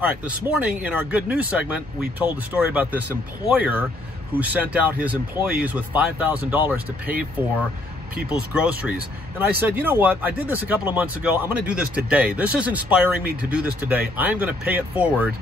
All right, this morning in our good news segment, we told the story about this employer who sent out his employees with $5,000 to pay for people's groceries. And I said, you know what? I did this a couple of months ago. I'm going to do this today. This is inspiring me to do this today. I'm going to pay it forward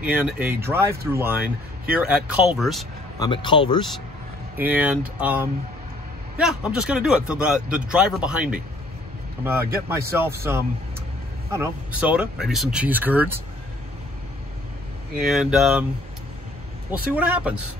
in a drive-through line here at Culver's. I'm at Culver's, and um, yeah, I'm just going to do it. The, the, the driver behind me. I'm going to get myself some, I don't know, soda, maybe some cheese curds, and um, we'll see what happens.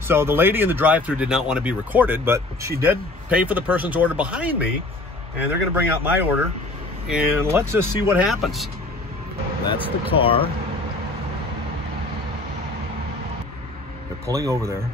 So the lady in the drive-through did not want to be recorded, but she did pay for the person's order behind me, and they're going to bring out my order, and let's just see what happens. That's the car. They're pulling over there.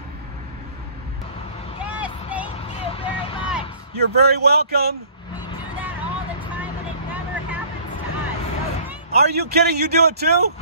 Yes, thank you very much. You're very welcome. We do that all the time and it never happens to us. So Are you kidding? You do it too?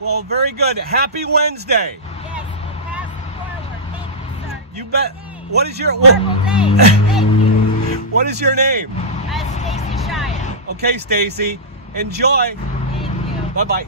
Well, very good. Happy Wednesday. yes, we pass it forward. Thank you, sir. You bet. What is your what, you. what is your name? Uh, Stacy Shia. Okay, Stacy. Enjoy. Thank you. Bye-bye.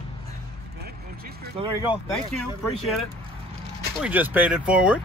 So there you go. Thank you. Appreciate it. We just paid it forward.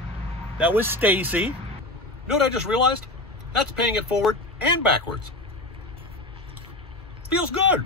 That was Stacy. You know what I just realized? That's paying it forward and backwards. Feels good.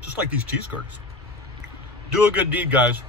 Just like these cheese curds. Do a good deed, guys.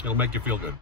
It'll make you feel good.